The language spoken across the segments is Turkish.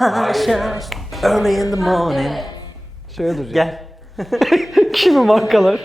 Haş haş. Early in the morning. Şöyle duracak. Gel. Kimi markalar?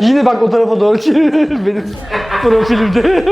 Yine bak o tarafa doğru çevir. Benim profilimde.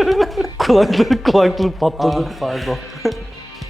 kulaklık kulaklık patladı. Aa, pardon.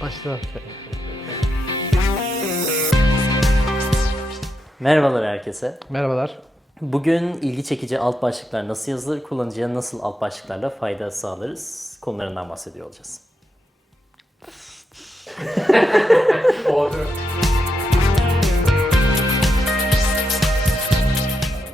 Başla. Merhabalar herkese. Merhabalar. Bugün ilgi çekici alt başlıklar nasıl yazılır, kullanıcıya nasıl alt başlıklarla fayda sağlarız konularından bahsediyor olacağız.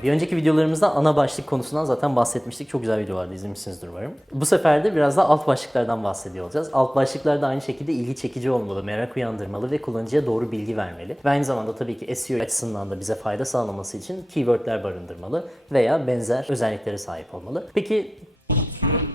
Bir önceki videolarımızda ana başlık konusundan zaten bahsetmiştik. Çok güzel video vardı izlemişsinizdir umarım. Bu sefer de biraz da alt başlıklardan bahsediyor olacağız. Alt başlıklar da aynı şekilde ilgi çekici olmalı, merak uyandırmalı ve kullanıcıya doğru bilgi vermeli. Ve aynı zamanda tabii ki SEO açısından da bize fayda sağlaması için keywordler barındırmalı veya benzer özelliklere sahip olmalı. Peki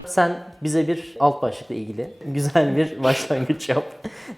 sen bize bir alt başlıkla ilgili güzel bir başlangıç yap.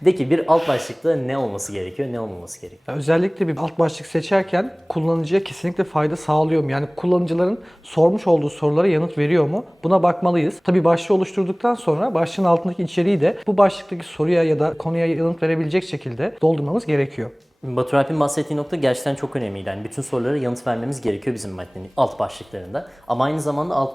De ki bir alt başlıkta ne olması gerekiyor, ne olmaması gerekiyor. Özellikle bir alt başlık seçerken kullanıcıya kesinlikle fayda sağlıyor mu? Yani kullanıcıların sormuş olduğu sorulara yanıt veriyor mu? Buna bakmalıyız. Tabii başlığı oluşturduktan sonra başlığın altındaki içeriği de bu başlıktaki soruya ya da konuya yanıt verebilecek şekilde doldurmamız gerekiyor. Batur Alp'in bahsettiği nokta gerçekten çok önemliydi. Yani bütün sorulara yanıt vermemiz gerekiyor bizim metnin alt başlıklarında. Ama aynı zamanda alt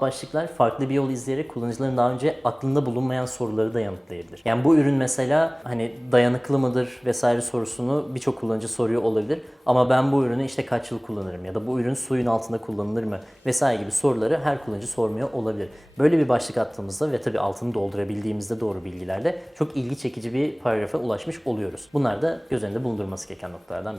başlıklar farklı bir yol izleyerek kullanıcıların daha önce aklında bulunmayan soruları da yanıtlayabilir. Yani bu ürün mesela hani dayanıklı mıdır vesaire sorusunu birçok kullanıcı soruyor olabilir. Ama ben bu ürünü işte kaç yıl kullanırım ya da bu ürün suyun altında kullanılır mı vesaire gibi soruları her kullanıcı sormuyor olabilir. Böyle bir başlık attığımızda ve tabii altını doldurabildiğimizde doğru bilgilerle çok ilgi çekici bir paragrafa ulaşmış oluyoruz. Bunlar da göz önünde bulundurması gereken noktalardan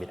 biri.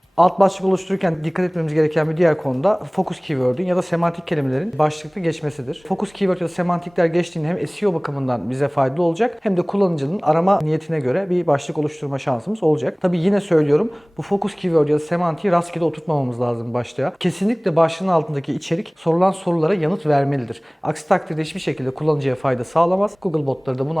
Alt başlık oluştururken dikkat etmemiz gereken bir diğer konu da focus keyword'ün ya da semantik kelimelerin başlıkta geçmesidir. Focus keyword ya da semantikler geçtiğinde hem SEO bakımından bize faydalı olacak hem de kullanıcının arama niyetine göre bir başlık oluşturma şansımız olacak. Tabii yine söylüyorum bu focus keyword ya da semantiği rastgele oturtmamamız lazım başlığa. Kesinlikle başlığın altındaki içerik sorulan sorulara yanıt vermelidir. Aksi takdirde hiçbir şekilde kullanıcıya fayda sağlamaz. Google botları da bunu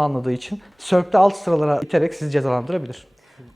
anladığı için SERP'te alt sıralara iterek sizi cezalandırabilir.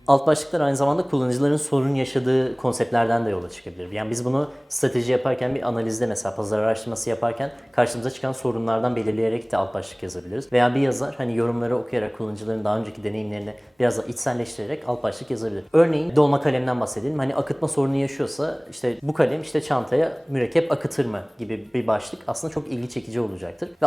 Alt başlıklar aynı zamanda kullanıcıların sorun yaşadığı konseptlerden de yola çıkabilir. Yani biz bunu strateji yaparken bir analizde mesela pazar araştırması yaparken karşımıza çıkan sorunlardan belirleyerek de alt başlık yazabiliriz. Veya bir yazar hani yorumları okuyarak kullanıcıların daha önceki deneyimlerini biraz da içselleştirerek alt başlık yazabilir. Örneğin dolma kalemden bahsedelim. Hani akıtma sorunu yaşıyorsa işte bu kalem işte çantaya mürekkep akıtır mı gibi bir başlık aslında çok ilgi çekici olacaktır. Ve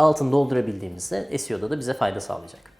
altını doldurabildiğimizde SEO'da da bize fayda sağlayacak.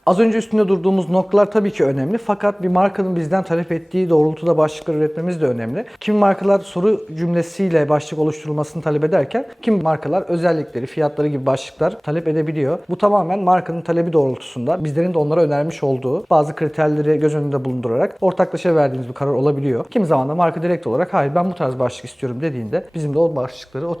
Az önce üstünde durduğumuz noktalar tabii ki önemli fakat bir markanın bizden talep ettiği doğrultuda başlıklar üretmemiz de önemli. Kimi markalar soru cümlesiyle başlık oluşturulmasını talep ederken kimi markalar özellikleri, fiyatları gibi başlıklar talep edebiliyor. Bu tamamen markanın talebi doğrultusunda bizlerin de onlara önermiş olduğu bazı kriterleri göz önünde bulundurarak ortaklaşa verdiğimiz bir karar olabiliyor. Kimi zaman da marka direkt olarak hayır ben bu tarz başlık istiyorum dediğinde bizim de o başlıkları o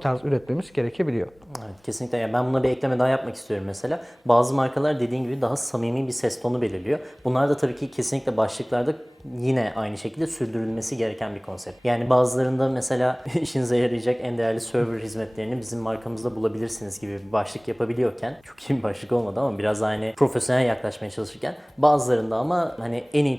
tarz üretmemiz gerekebiliyor. Evet, kesinlikle. Yani ben buna bir ekleme daha yapmak istiyorum mesela. Bazı markalar dediğin gibi daha samimi bir ses tonu belirliyor. Bunlar da tabii ki kesinlikle başlıklarda yine aynı şekilde sürdürülmesi gereken bir konsept. Yani bazılarında mesela işinize yarayacak en değerli server hizmetlerini bizim markamızda bulabilirsiniz gibi bir başlık yapabiliyorken çok iyi bir başlık olmadı ama biraz daha hani profesyonel yaklaşmaya çalışırken bazılarında ama hani en iyi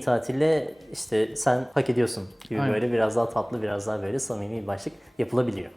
tatille işte sen hak ediyorsun gibi Aynen. böyle biraz daha tatlı biraz daha böyle samimi bir başlık yapılabiliyor.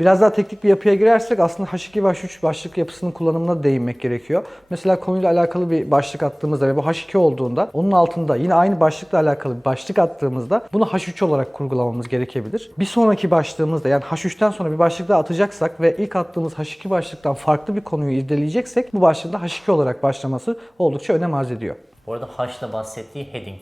Biraz daha teknik bir yapıya girersek aslında H2 ve H3 başlık yapısının kullanımına değinmek gerekiyor. Mesela konuyla alakalı bir başlık attığımızda ve bu H2 olduğunda onun altında yine aynı başlıkla alakalı bir başlık attığımızda bunu H3 olarak kurgulamamız gerekebilir. Bir sonraki başlığımızda yani H3'ten sonra bir başlık daha atacaksak ve ilk attığımız H2 başlıktan farklı bir konuyu irdeleyeceksek bu başlığın da H2 olarak başlaması oldukça önem arz ediyor. Bu arada H'la bahsettiği heading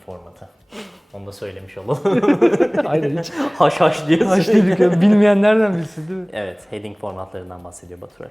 formatı. Onu da söylemiş olalım. Aynen hiç haş haş diye H söylüyor. dedik ya, bilmeyen nereden bilsin değil mi? Evet, heading formatlarından bahsediyor Batur.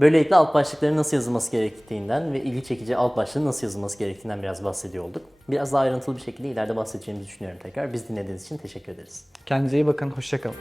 Böylelikle alt başlıkların nasıl yazılması gerektiğinden ve ilgi çekici alt başlığın nasıl yazılması gerektiğinden biraz bahsediyor olduk. Biraz daha ayrıntılı bir şekilde ileride bahsedeceğimizi düşünüyorum tekrar. Biz dinlediğiniz için teşekkür ederiz. Kendinize iyi bakın, hoşçakalın.